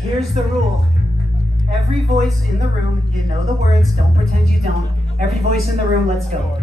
Here's the rule. Every voice in the room, you know the words, don't pretend you don't. Every voice in the room, let's go.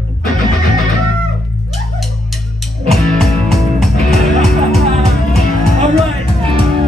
All right,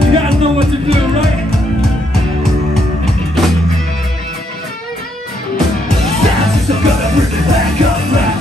you guys know what to do, right? Bring it back up.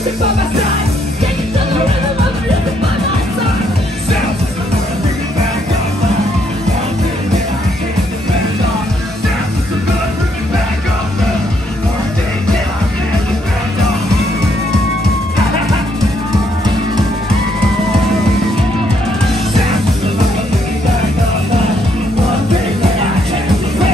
Just before my